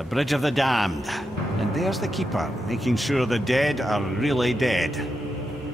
The Bridge of the Damned. And there's the Keeper, making sure the dead are really dead.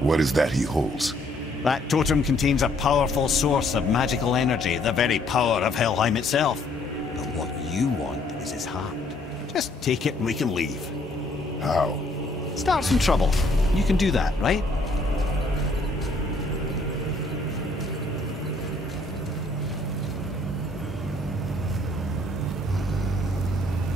What is that he holds? That totem contains a powerful source of magical energy, the very power of Helheim itself. But what you want is his heart. Just take it and we can leave. How? Start some trouble. You can do that, right?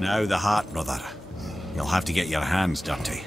Now the heart, brother. You'll have to get your hands dirty.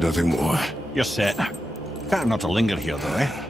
Nothing more. You're set. Better not to linger here, though, eh?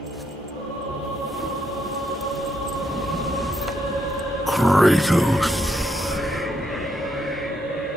Kratos.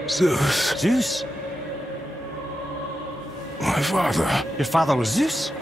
Zeus, Zeus? my father. Your father was Zeus?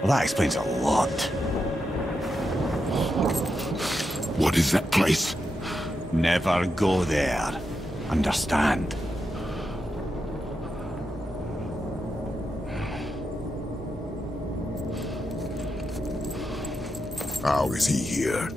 Well, that explains a lot. What is that place? Never go there. Understand? How is he here?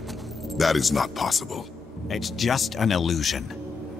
That is not possible. It's just an illusion.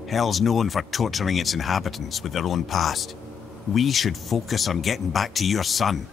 Hell's known for torturing its inhabitants with their own past. We should focus on getting back to your son.